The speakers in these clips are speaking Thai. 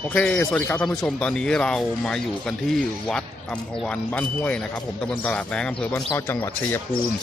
โอเค สวัสดีครับท่านผู้ชม ตอนนี้เรามาอยู่กันที่วัดอัมพวันบ้านห้วยนะครับผมตำบลตลาดแรงอำเภอบ้านข้อจังหวัดชัยภูมิ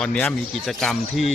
วันนี้มีกิจกรรมที่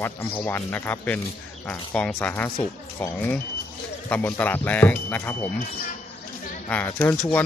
วัดอัมพวันนะครับ เป็นอกองสาธารณสุขของตำบลตลาดแรงนะครับผมเชิญชวน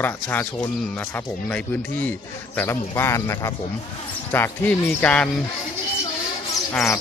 ประชาชนนะครับผมในพื้นที่แต่ละหมู่บ้านนะครับผมจากที่มีการ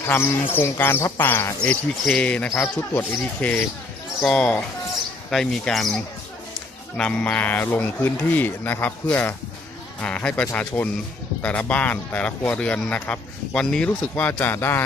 ทำโครงการพระป่า ATK นะครับ ชุดตรวจ ATK ก็ได้มีการนำมาลงพื้นที่นะครับ เพื่ออให้ประชาชนแต่ละบ้านแต่ละครัวเรือนนะครับ วันนี้รู้สึกว่าจะได้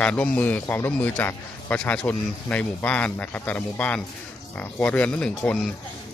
การร่วมมือความร่วมมือจากประชาชนในหมู่บ้านนะครับ แต่ละหมู่บ้านครัวเรือนละหนึ่งคน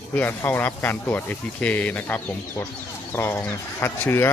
เพื่อเข้ารับการตรวจ ATK นะครับ ผมกดกรองคัดเชื้อ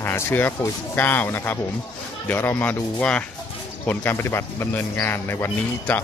หาเชื้อโควิด -19 นะครับผม เดี๋ยวเรามาดูว่าผลการปฏิบัติดำเนินงานในวันนี้จะ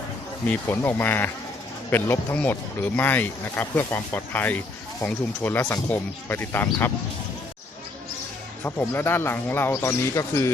มีผลออกมาเป็นลบทั้งหมดหรือไม่นะครับ เพื่อความปลอดภัยของชุมชนและสังคมไปติดตามครับ ครับผมและด้านหลังของเราตอนนี้ก็คือ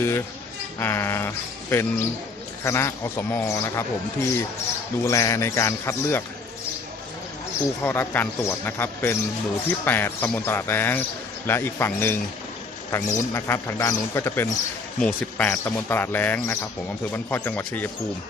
อ่าเป็นคณะอสมนะครับผมที่ดูแลในการคัดเลือก ผู้เข้ารับการตรวจนะครับ เป็นหมู่ที่ 8ตำบลตลาดแรงและอีกฝั่งหนึ่ง ทางนู้นนะครับ ทางด้านนู้นก็จะเป็นหมู่ 18ตำบลตลาดแรงนะครับ ผมอำเภอบ้านพ่อจังหวัดชัยภูมิ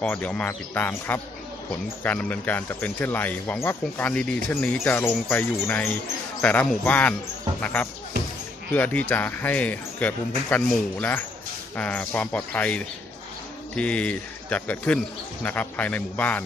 ก็เดี๋ยวมาติดตามครับ ผลการดำเนินการจะเป็นเช่นไร หวังว่าโครงการดีๆ เช่นนี้จะลงไปอยู่ในแต่ละหมู่บ้านนะครับ เพื่อที่จะให้เกิดภูมิคุ้มกันหมู่และความปลอดภัยที่จะเกิดขึ้นนะครับภายในหมู่บ้าน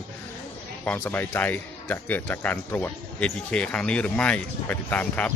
ความสบายใจจะเกิดจากการตรวจ ATK ครั้งนี้หรือไม่ไปติดตามครับ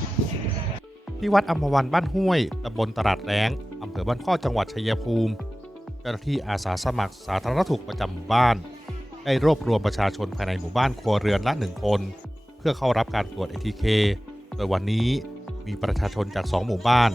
ที่วัดอัมพวันบ้านห้วยตำบลตลาดแรงอำเภอบ้านข้อจังหวัดชัยภูมิ เจ้าหน้าที่อาสาสมัครสาธารณสุขประจำหมู่บ้าน ได้รวบรวมประชาชนภายในหมู่บ้านครัวเรือนละหนึ่งคน เพื่อเข้ารับการตรวจ ATK โดยวันนี้มีประชาชนจาก 2 หมู่บ้าน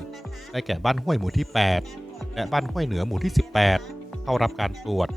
ได้แก่บ้านห้วยหมู่ที่ 8 และบ้านห้วยเหนือหมู่ที่ 18 เข้ารับการตรวจ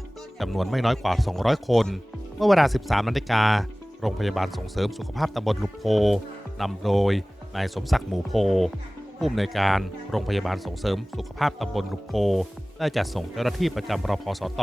จำนวนไม่น้อยกว่า 200 คน เมื่อเวลา 13นาฬิกาโรงพยาบาลส่งเสริมสุขภาพตำบลลุกโพนำโดยนายสมศักดิ์หมู่โพ ผู้อำนวยการโรงพยาบาลส่งเสริมสุขภาพตำบลลุกโพ ได้จัดส่งเจ้าหน้าที่ประจำรพสต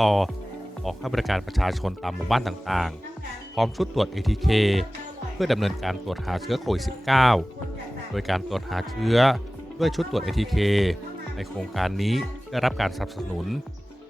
ออกให้บริการประชาชนตามหมู่บ้านต่างๆ พร้อมชุดตรวจ ATK เพื่อดำเนินการตรวจหาเชื้อโควิด -19 โดยการตรวจหาเชื้อด้วยชุดตรวจ ATK ในโครงการนี้ได้รับการสนับสนุน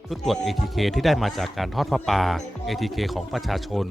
ชุดตรวจ ATK ที่ได้มาจากการทอดผ้าป่า ATK ของประชาชน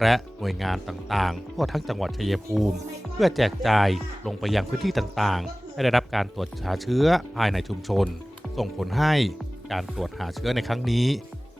และหน่วยงานต่างๆ ทั่วทั้งจังหวัดชัยภูมิ เพื่อแจกจ่ายลงไปยังพื้นที่ต่างๆ ให้ได้รับการตรวจหาเชื้อภายในชุมชน ส่งผลให้การตรวจหาเชื้อในครั้งนี้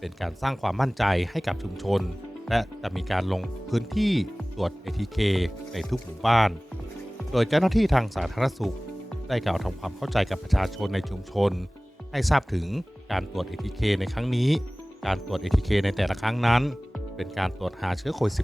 เป็นการสร้างความมั่นใจให้กับชุมชน และจะมีการลงพื้นที่ตรวจ ATK ในทุกหมู่บ้าน โดยเจ้าหน้าที่ทางสาธารณสุข ได้กล่าวทำความเข้าใจกับประชาชนในชุมชน ให้ทราบถึงการตรวจ ATK ในครั้งนี้ การตรวจ ATK ในแต่ละครั้งนั้น เป็นการตรวจหาเชื้อโควิด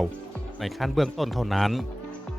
-19 ในขั้นเบื้องต้นเท่านั้น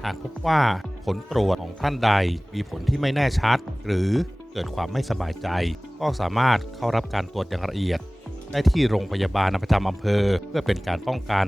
หากพบว่า ผลตรวจของท่านใด มีผลที่ไม่แน่ชัด หรือเกิดความไม่สบายใจ ก็สามารถเข้ารับการตรวจอย่างละเอียด ได้ที่โรงพยาบาลประจำอำเภอ เพื่อเป็นการป้องกัน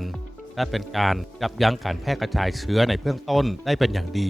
และเป็นการยับยั้งการแพร่กระจายเชื้อในเบื้องต้นได้เป็นอย่างดี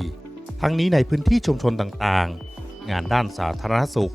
ทั้งนี้ในพื้นที่ชุมชนต่างๆ งานด้านสาธารณสุข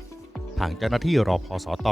ทางเจ้าหน้าที่รอพสต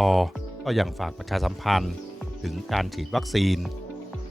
ก็ยังฝากประชาสัมพันธ์ ถึงการฉีดวัคซีน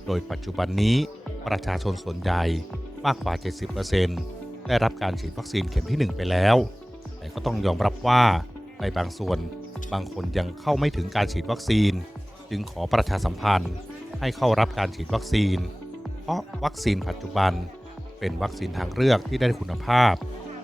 โดยปัจจุบันนี้ประชาชนส่วนใหญ่มากกว่า 70% ได้รับการฉีดวัคซีนเข็มที่ 1 ไปแล้ว แต่ก็ต้องยอมรับว่าในบางส่วนบางคนยังเข้าไม่ถึงการฉีดวัคซีน จึงขอประชาสัมพันธ์ให้เข้ารับการฉีดวัคซีน เพราะวัคซีนปัจจุบัน เป็นวัคซีนทางเลือกที่ได้คุณภาพ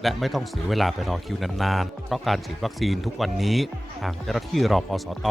และไม่ต้องเสียเวลาไปรอคิวนานๆ เพราะการฉีดวัคซีนทุกวันนี้ทางเจ้าหน้าที่รอพสต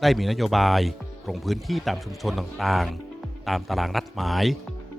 ได้มีนโยบายลงพื้นที่ตามชุมชนต่างๆ ตามตารางนัดหมาย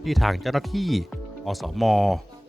ที่ทางเจ้าหน้าที่อสม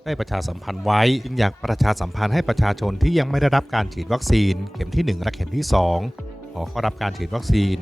ได้ประชาสัมพันธ์ไว้จึงอยากประชาสัมพันธ์ให้ประชาชนที่ยังไม่ได้รับการฉีดวัคซีน เข็มที่ 1 และเข็มที่ 2 ขอเข้ารับการฉีดวัคซีน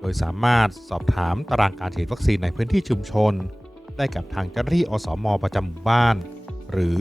โดยสามารถสอบถามตารางการฉีดวัคซีนในพื้นที่ชุมชน ได้กับทางเจ้าหน้าที่อสมประจำหมู่บ้าน หรือ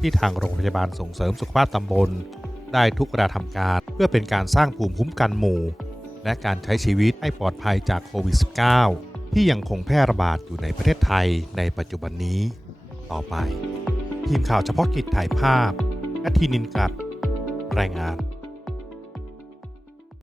ที่ทางโรงพยาบาลส่งเสริมสุขภาพตำบล ได้ทุกเวลาทำการ เพื่อเป็นการสร้างภูมิคุ้มกันหมู่ และการใช้ชีวิตให้ปลอดภัยจากโควิด -19 ที่ยังคงแพร่ระบาดอยู่ในประเทศไทยในปัจจุบันนี้ต่อไป ทีมข่าวเฉพาะกิจถ่ายภาพและทีนินกัดรายงาน